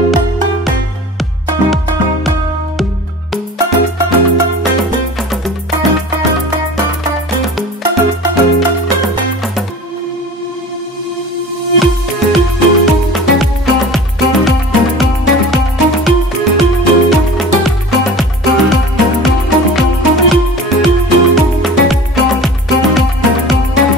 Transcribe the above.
you